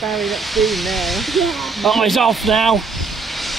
Barry up soon now. Yeah. Oh, he's off now.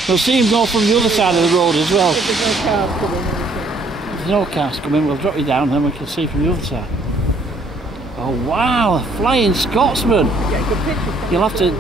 We'll see him go from the other side of the road as well. If there's no cars coming, is There's no cars coming, we'll drop you down then we can see from the other side. Oh wow, a flying Scotsman. it? Get a good picture. You'll have to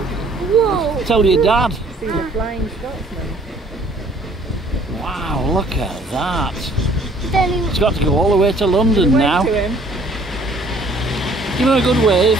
road. tell your dad. See the flying Scotsman. Wow, look at that. He It's got to go all the way to London now. to him. Give him a good wave.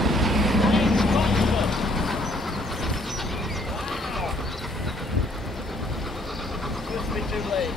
it's been too late.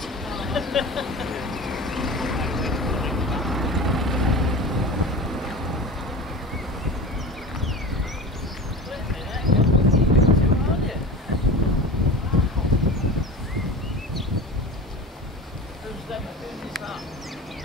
Who's that?